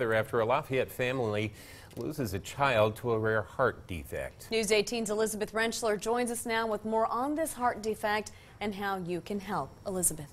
After a Lafayette family loses a child to a rare heart defect. News 18's Elizabeth Rentschler joins us now with more on this heart defect and how you can help. Elizabeth.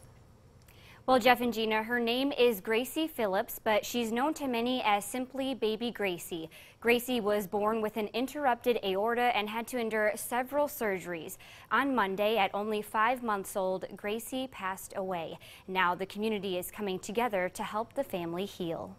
Well, Jeff and Gina, her name is Gracie Phillips, but she's known to many as simply Baby Gracie. Gracie was born with an interrupted aorta and had to endure several surgeries. On Monday, at only five months old, Gracie passed away. Now the community is coming together to help the family heal.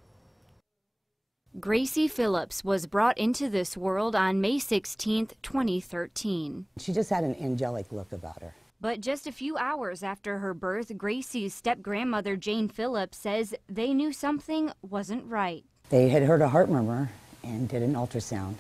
Gracie Phillips was brought into this world on May 16, 2013. She just had an angelic look about her. But just a few hours after her birth, Gracie's step grandmother Jane Phillips says they knew something wasn't right. They had heard a heart murmur and did an ultrasound,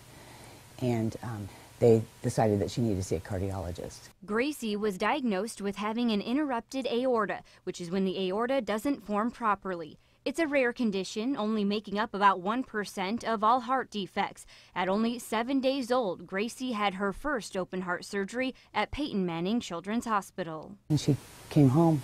and um, they decided that she needed to see a cardiologist. Gracie was diagnosed with having an interrupted aorta, which is when the aorta doesn't form properly. It's a rare condition, only making up about 1% of all heart defects. At only seven days old, Gracie had her first open heart surgery at Peyton Manning Children's Hospital. And she came home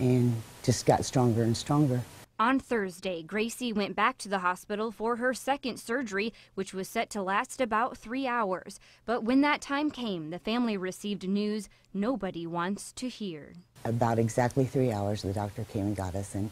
and just got stronger and stronger. On Thursday, Gracie went back to the hospital for her second surgery, which was set to last about three hours. But when that time came, the family received news nobody wants to hear. About exactly three hours, the doctor came and got us, and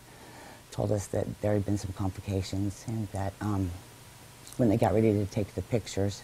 told us that there had been some complications and that um, when they got ready to take the pictures,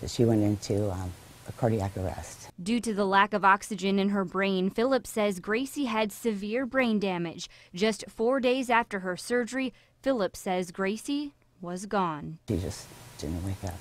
that she went into um, a cardiac arrest. Due to the lack of oxygen in her brain, Phillips says Gracie had severe brain damage. Just four days after her surgery, Phillips says Gracie was gone. She just didn't wake up.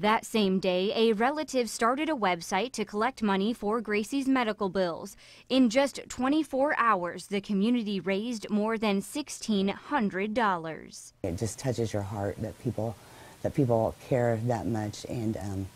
That same day, a relative started a website to collect money for Gracie's medical bills. In just 24 hours, the community raised more than $1,600. It just touches your heart that people, that people care that much and, um,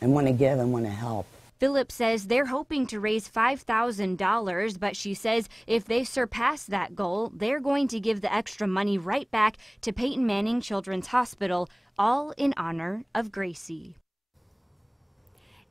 and want to give and want to help. Phillips says they're hoping to raise $5,000, but she says if they surpass that goal, they're going to give the extra money right back to Peyton Manning Children's Hospital, all in honor of Gracie.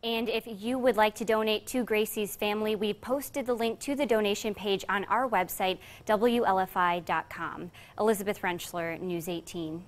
And if you would like to donate to Gracie's family, we've posted the link to the donation page on our website, WLFI.com. Elizabeth Rentschler, News 18.